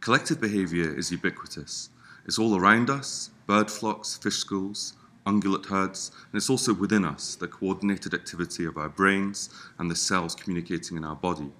Collective behaviour is ubiquitous. It's all around us bird flocks, fish schools, ungulate herds, and it's also within us the coordinated activity of our brains and the cells communicating in our body.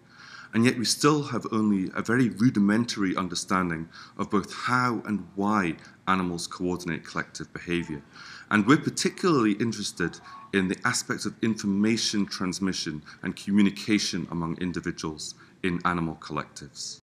And yet, we still have only a very rudimentary understanding of both how and why animals coordinate collective behavior. And we're particularly interested in the aspects of information transmission and communication among individuals in animal collectives.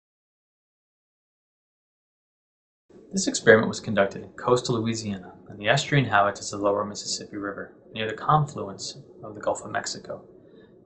This experiment was conducted in coastal Louisiana on the estuarine habitats of the lower Mississippi River, near the confluence of the Gulf of Mexico.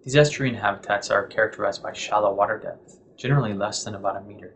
These estuarine habitats are characterized by shallow water depth, generally less than about a meter.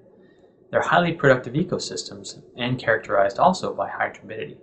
They're highly productive ecosystems and characterized also by high turbidity.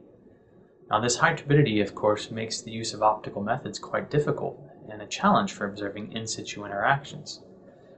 Now this high turbidity, of course, makes the use of optical methods quite difficult and a challenge for observing in situ interactions.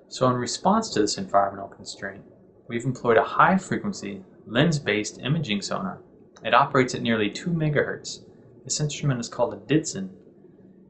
So in response to this environmental constraint, we've employed a high frequency lens-based imaging sonar. It operates at nearly 2 megahertz. This instrument is called a DIDSON.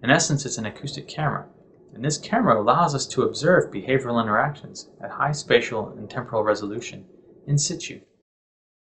In essence, it's an acoustic camera, and this camera allows us to observe behavioral interactions at high spatial and temporal resolution in situ.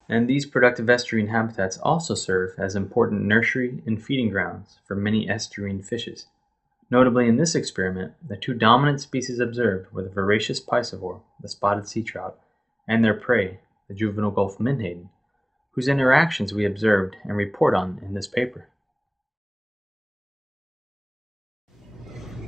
And these productive estuarine habitats also serve as important nursery and feeding grounds for many estuarine fishes. Notably in this experiment, the two dominant species observed were the voracious piscivore, the spotted sea trout, and their prey, the juvenile Gulf menhaden, whose interactions we observed and report on in this paper.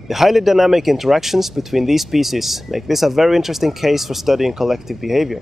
The highly dynamic interactions between these species make this a very interesting case for studying collective behavior.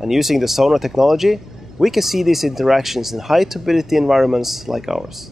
And using the sonar technology, we can see these interactions in high turbidity environments like ours.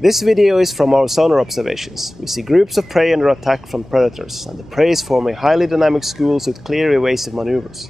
This video is from our sonar observations. We see groups of prey under attack from predators, and the prey is forming highly dynamic schools with clear evasive maneuvers.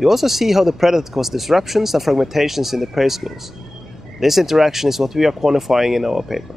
We also see how the predator causes disruptions and fragmentations in the prey schools. This interaction is what we are quantifying in our paper.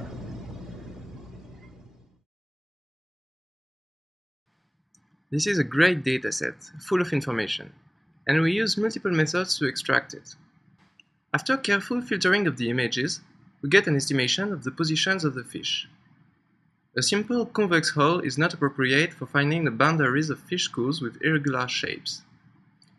This is a great dataset, full of information and we use multiple methods to extract it. After careful filtering of the images, we get an estimation of the positions of the fish. A simple convex hull is not appropriate for finding the boundaries of fish schools with irregular shapes.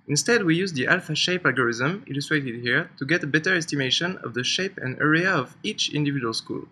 Instead, we use the alpha shape algorithm illustrated here to get a better estimation of the shape and area of each individual school.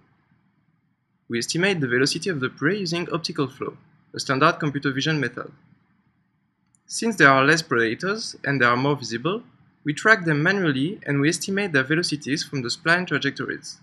We estimate the velocity of the prey using optical flow, a standard computer vision method. Since there are less predators and they are more visible, we track them manually and we estimate their velocities from the spline trajectories.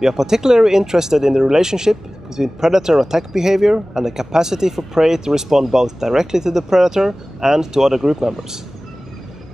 We are particularly interested in the relationship between predator attack behavior and the capacity for prey to respond both directly to the predator and to other group members.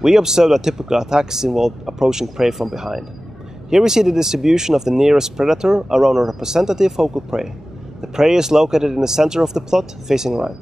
We observe that typical attacks involve approaching prey from behind. Here we see the distribution of the nearest predator around a representative focal prey. The prey is located in the center of the plot, facing right.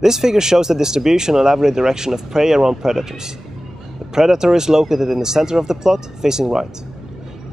This figure shows the distribution and average direction of prey around predators. The predator is located in the center of the plot, facing right.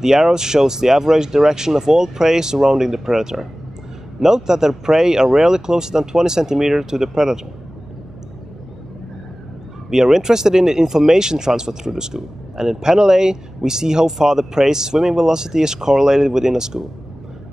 The arrows shows the average direction of all prey surrounding the predator. Note that their prey are rarely closer than 20 cm to the predator. We are interested in the information transfer through the school, and in panel A, we see how far the prey's swimming velocity is correlated within a school.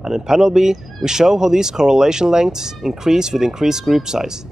And in panel B, we show how these correlation lengths increase with increased group size,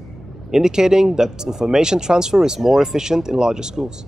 indicating that information transfer is more efficient in larger schools.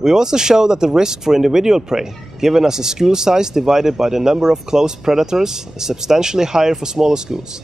We also show that the risk for individual prey, given as a school size divided by the number of close predators, is substantially higher for smaller schools.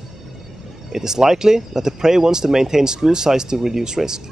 It is likely that the prey wants to maintain school size to reduce risk.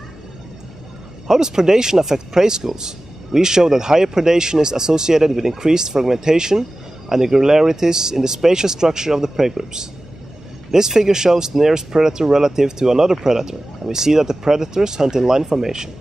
How does predation affect prey schools? We show that higher predation is associated with increased fragmentation and irregularities in the spatial structure of the prey groups. This figure shows the nearest predator relative to another predator, and we see that the predators hunt in line formation.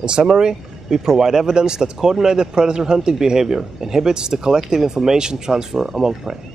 In summary, we provide evidence that coordinated predator hunting behavior inhibits the collective information transfer among prey.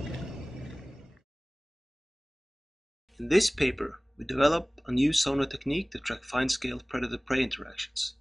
In this paper, we develop a new sonar technique to track fine-scale predator-prey interactions.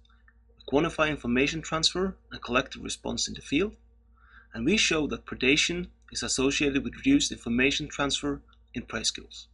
We quantify information transfer and collective response in the field, and we show that predation is associated with reduced information transfer in prey schools.